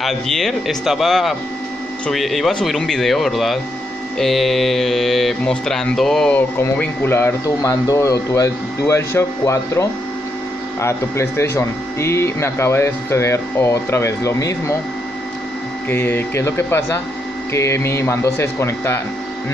Ayer estaba. iba a subir un video, ¿verdad? Eh, mostrando cómo vincular tu mando tu DualShock 4 a tu PlayStation. Y me acaba de suceder otra vez lo mismo. ¿Qué, qué es lo que pasa? Que mi mando se desconecta.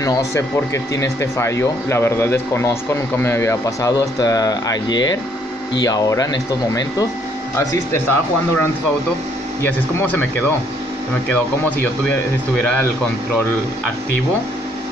No sé por qué tiene este fallo. La verdad desconozco. Nunca me había pasado hasta ayer. Y ahora en estos momentos. Así estaba jugando Grand Theft Auto y así es como se me quedó. Se me quedó como si yo tuviera, estuviera el control activo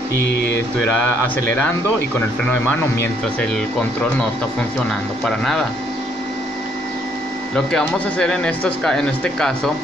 y estuviera acelerando y con el freno de mano mientras el control no está funcionando para nada. Lo que vamos a hacer en, estos, en este caso,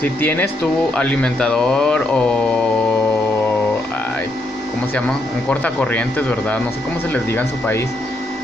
si tienes tu alimentador o... Ay, ¿Cómo se llama? Un cortacorrientes, ¿verdad? No sé cómo se les diga en su país.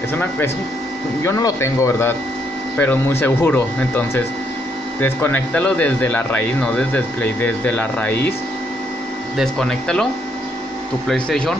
Es una... Es yo no lo tengo, ¿verdad? Pero muy seguro. Entonces, desconéctalo desde la raíz, no desde el play, desde la raíz. Desconéctalo, tu PlayStation.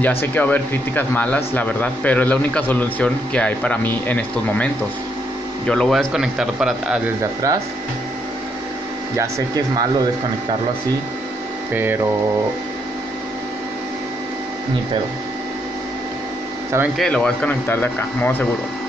Ya sé que va a haber críticas malas, la verdad, pero es la única solución que hay para mí en estos momentos. Yo lo voy a desconectar para, desde atrás. Ya sé que es malo desconectarlo así, pero ni pedo. ¿Saben qué? Lo voy a desconectar de acá, modo seguro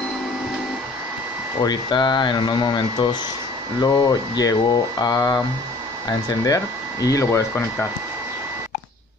ahorita en unos momentos lo llego a, encender y lo voy a desconectar.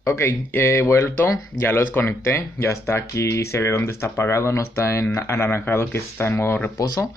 Ok he vuelto ya lo desconecté ya está aquí se ve donde está apagado no está en anaranjado que está en modo reposo.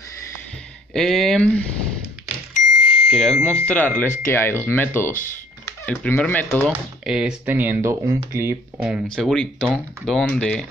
Em, quería mostrarles que hay dos métodos. El primer método es teniendo un clip o un segurito donde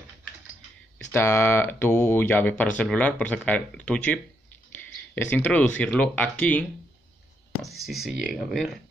está tu llave para celular para sacar tu chip es introducirlo aquí. No sé si se llega a ver.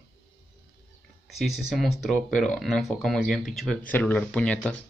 Sí, sí se mostró, pero no enfoca muy bien, pinche celular puñetas.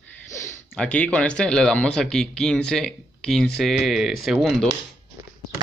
Aquí con este le damos aquí 15, 15 segundos.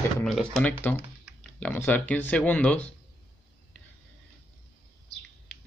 Déjenme los conecto. Le vamos a dar 15 segundos.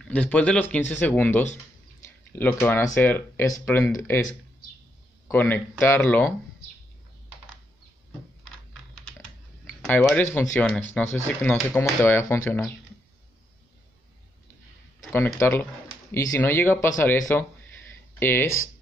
Después de los 15 segundos, lo que van a hacer es, es conectarlo Hay varias funciones. No sé si no sé cómo te vaya a funcionar. Conectarlo. Y si no llega a pasar eso, es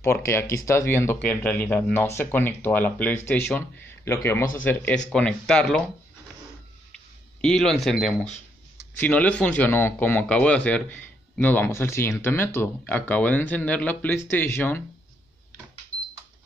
porque aquí estás viendo que en realidad no se conectó a la PlayStation. Lo que vamos a hacer es conectarlo y lo encendemos. Si no les funcionó como acabo de hacer, nos vamos al siguiente método. Acabo de encender la PlayStation.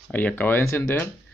Ahí acaba de encender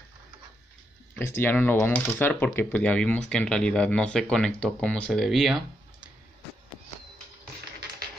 este ya no lo vamos a usar porque pues ya vimos que en realidad no se conectó como se debía.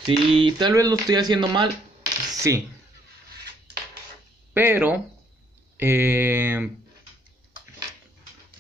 Si tal vez lo estoy haciendo mal, sí. Pero, eh,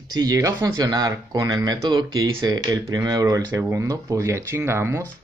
si llega a funcionar con el método que hice el primero o el segundo, pues ya chingamos.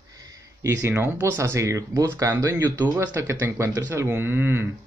Y si no, pues a seguir buscando en YouTube hasta que te encuentres algún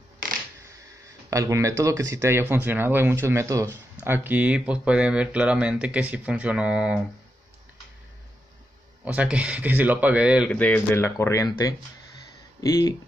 algún método que sí te haya funcionado. Hay muchos métodos. Aquí pues pueden ver claramente que sí funcionó. O sea que, que sí lo apagué de, la corriente. Y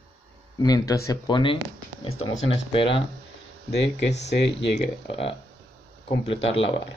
mientras se pone, estamos en espera de que se llegue a completar la barra.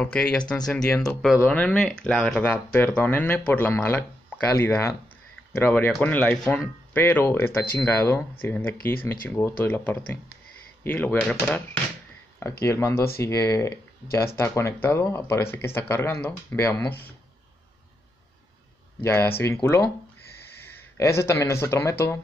Ok, ya está encendiendo. Perdónenme, la verdad, perdónenme por la mala calidad. Grabaría con el iPhone, pero está chingado. Si ven de aquí, se me chingó toda la parte. Y lo voy a reparar. Aquí el mando sigue, ya está conectado. Aparece que está cargando. Veamos. Ya se vinculó. Ese también es otro método.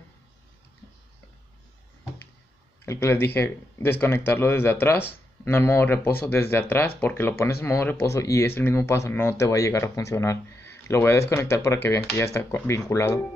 El que les dije, desconectarlo desde atrás no en modo reposo desde atrás porque lo pones en modo reposo y es el mismo paso, no te va a llegar a funcionar. Lo voy a desconectar para que vean que ya está vinculado.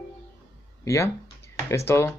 Y ya, es todo.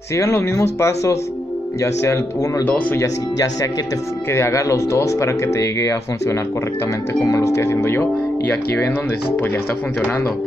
Sigan los mismos pasos, ya sea el 1, el 2 o ya, ya sea que, te, que haga los dos para que te llegue a funcionar correctamente como lo estoy haciendo yo. Y aquí ven donde pues ya está funcionando.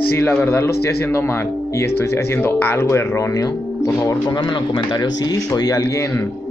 Si la verdad lo estoy haciendo mal y estoy haciendo algo erróneo, por favor pónganme en los comentarios si soy alguien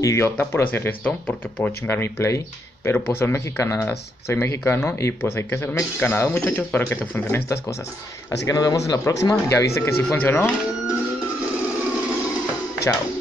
idiota por hacer esto, porque puedo chingar mi play. Pero pues son mexicanadas. Soy mexicano y pues hay que ser mexicanado, muchachos, para que te funcionen estas cosas. Así que nos vemos en la próxima. Ya viste que sí funcionó. Chao.